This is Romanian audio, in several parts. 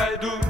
ai dus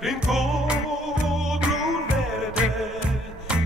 prin codrul verde.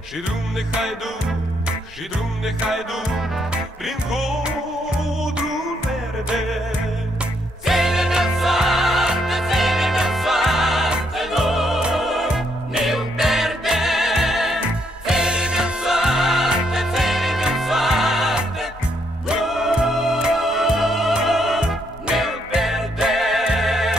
Și drum de haiduc, și drum de haiduc prin codrul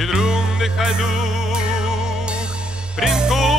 Фидрум дыхайдук, принкур.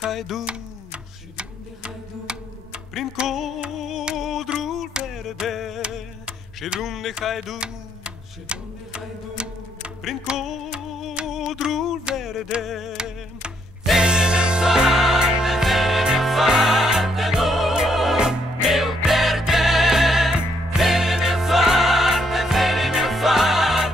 De haiduc Și drum de haiduc Prin codrul verde Și drum de haiduc Și drum de haiduc Prin codrul verde. Ține